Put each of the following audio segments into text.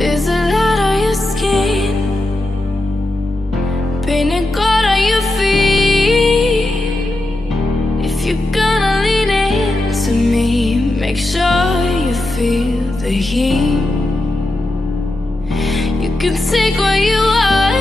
There's a lot on your skin, painted gold on your feet. If you're gonna lean into me, make sure you feel the heat. You can take what you want,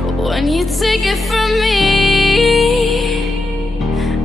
but when you take it from me,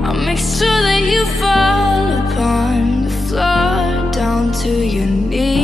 I'll make sure that you fall upon the floor down to your knees.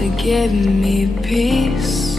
To give me peace.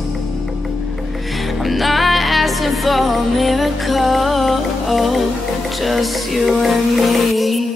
I'm not asking for a miracle, just you and me.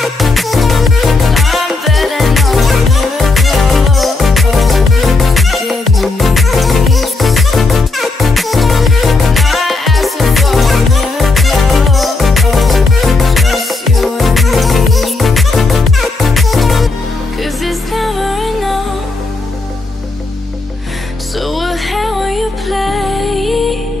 Play?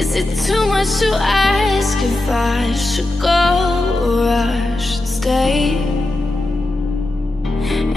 Is it too much to ask if I should go or I should stay?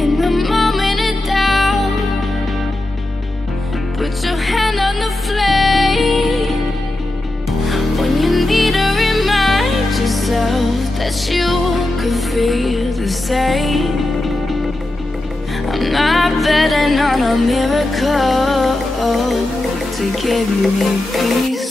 In the moment of doubt, put your hand on the flame. When you need to remind yourself that you could feel the same. I'm not betting on a miracle to give me peace.